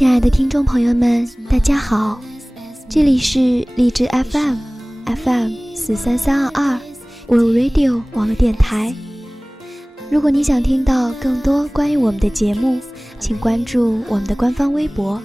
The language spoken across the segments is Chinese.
亲爱的听众朋友们，大家好，这里是荔枝 FM FM 四三三二二 w Radio 网络电台。如果你想听到更多关于我们的节目，请关注我们的官方微博，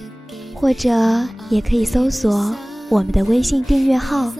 或者也可以搜索我们的微信订阅号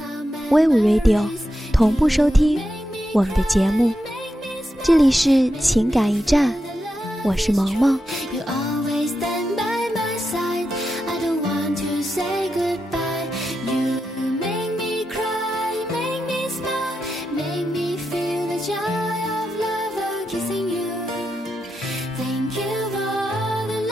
w Radio，同步收听我们的节目。这里是情感驿站，我是萌萌。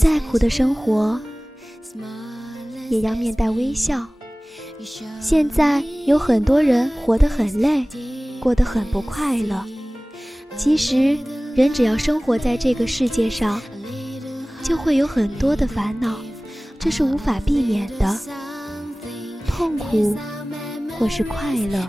再苦的生活，也要面带微笑。现在有很多人活得很累，过得很不快乐。其实，人只要生活在这个世界上，就会有很多的烦恼，这是无法避免的。痛苦或是快乐，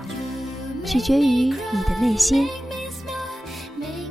取决于你的内心。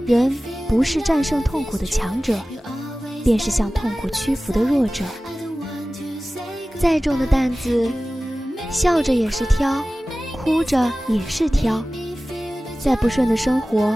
人不是战胜痛苦的强者。便是向痛苦屈服的弱者。再重的担子，笑着也是挑，哭着也是挑。再不顺的生活，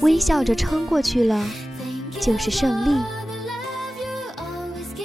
微笑着撑过去了，就是胜利。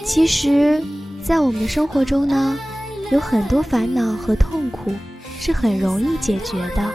其实，在我们的生活中呢，有很多烦恼和痛苦是很容易解决的。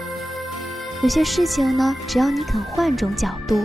有些事情呢，只要你肯换种角度，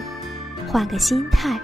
换个心态。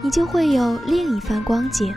你就会有另一番光景。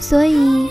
所以，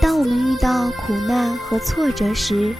当我们遇到苦难和挫折时，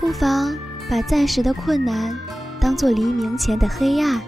不妨把暂时的困难当做黎明前的黑暗。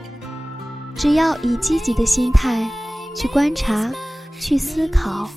只要以积极的心态去观察、去思考，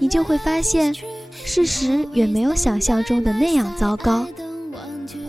你就会发现，事实远没有想象中的那样糟糕。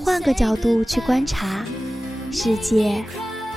换个角度去观察，世界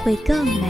会更美。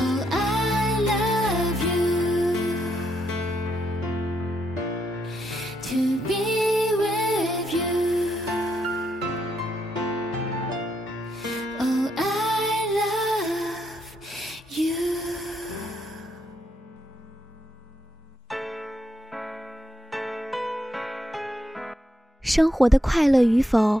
生活的快乐与否，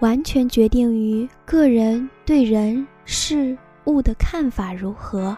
完全决定于个人对人事物的看法如何。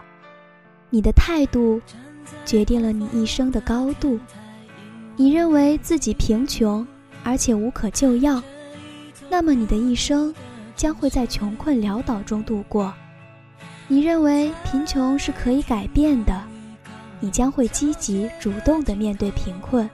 你的态度，决定了你一生的高度。你认为自己贫穷，而且无可救药，那么你的一生将会在穷困潦倒中度过。你认为贫穷是可以改变的，你将会积极主动地面对贫困。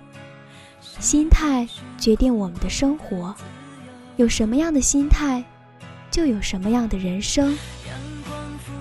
心态决定我们的生活，有什么样的心态，就有什么样的人生。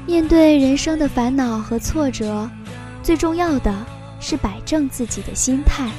面对人生的烦恼和挫折，最重要的是摆正自己的心态，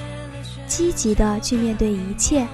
积极的去面对一切。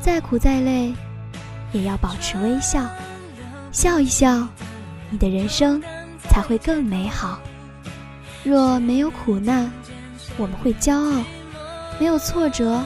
再苦再累，也要保持微笑，笑一笑，你的人生才会更美好。若没有苦难，我们会骄傲。没有挫折，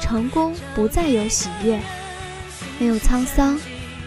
成功不再有喜悦；没有沧桑，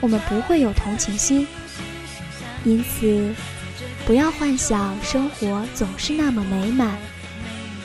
我们不会有同情心。因此，不要幻想生活总是那么美满。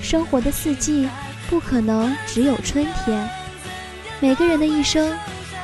生活的四季不可能只有春天。每个人的一生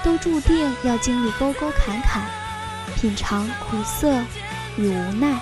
都注定要经历沟沟坎坎，品尝苦涩与无奈，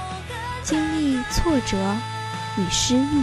经历挫折与失意。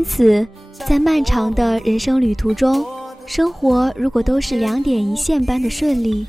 因此，在漫长的人生旅途中，生活如果都是两点一线般的顺利，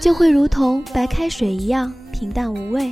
就会如同白开水一样平淡无味。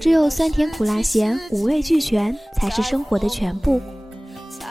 只有酸甜苦辣咸五味俱全，才是生活的全部。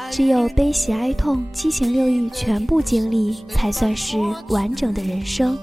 只有悲喜哀痛七情六欲全部经历，才算是完整的人生。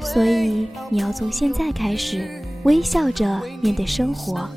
所以，你要从现在开始，微笑着面对生活。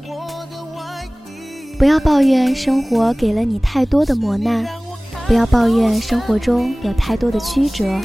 不要抱怨生活给了你太多的磨难，不要抱怨生活中有太多的曲折，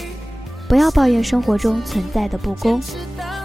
不要抱怨生活中存在的不公。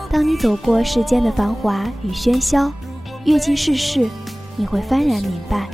当你走过世间的繁华与喧嚣，阅尽世事，你会幡然明白，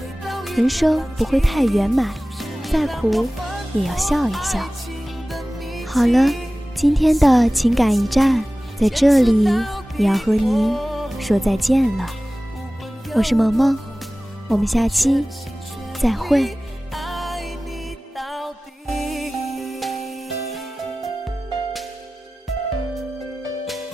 人生不会太圆满，再苦也要笑一笑。好了，今天的情感驿站在这里也要和您说再见了。我是萌萌。我们下期再会。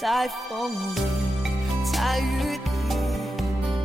在风里，在雨里，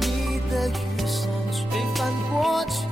你的雨伞吹翻过去，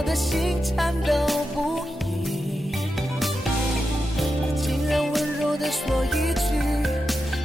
我的心颤抖不已，竟然温柔的说一句，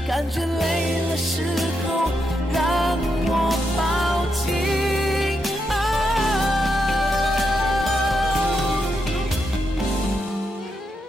感觉累了时候让我抱紧。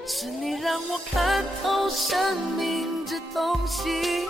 是你让我看透生命这东西，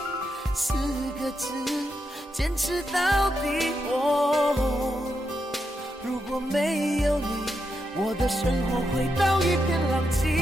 四个字，坚持到底。我。如果没有你，我的生活回到一片狼藉。